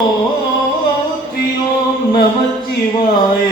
போற்றி ஓம் நமச்சிவாய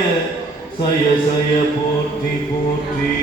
சய சய போற்றி போற்றி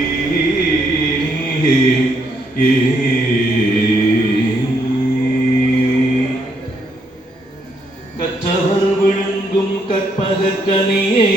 கற்றவர் விழுங்கும் கற்பகக்கனியை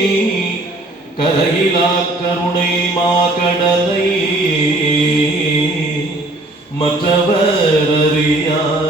கரையிலா கருணை மா கடலை மற்றவர் அறியார்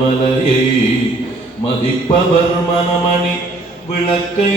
மலையை மதிப்பவர் மனமணி விளக்கை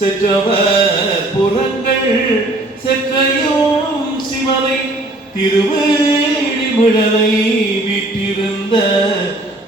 செற்றவர் புறங்கள் செற்றையோம் சிவனை திருவேழிமிழலை வீட்டிருந்த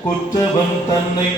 கொற்றவன் தன்னை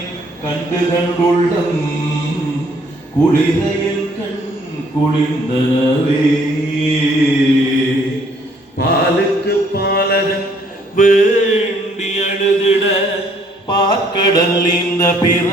கண்டு கண்டுள்ளம் குளிரையில் கண் குளிர்ந்தனவே. கடல் இந்த பிரான்.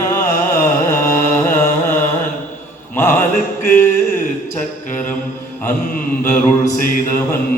மாலுக்கு சக்கரம் அந்தருள் செய்தவன்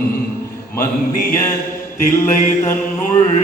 மன்னிய தில்லை தன்னுள்.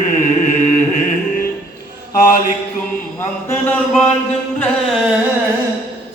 ஆலிக்கும் அந்த வாழ்கின்ற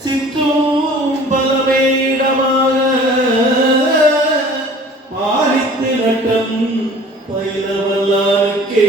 சிற்றும் பலமேடமாக பாலித்து நட்டம் பயிலவல்லாருக்கே.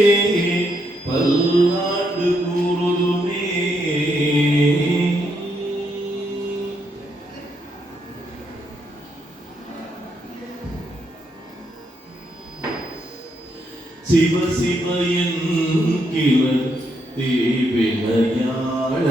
சிவ சிவ என்கிற தீவினையாள.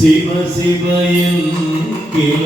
சிவ சிவ என்கிற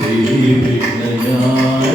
தீவினையாள.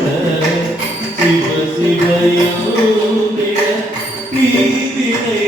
சிவ சிவ என்கிற தீவினை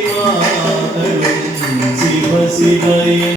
சிவ சிவ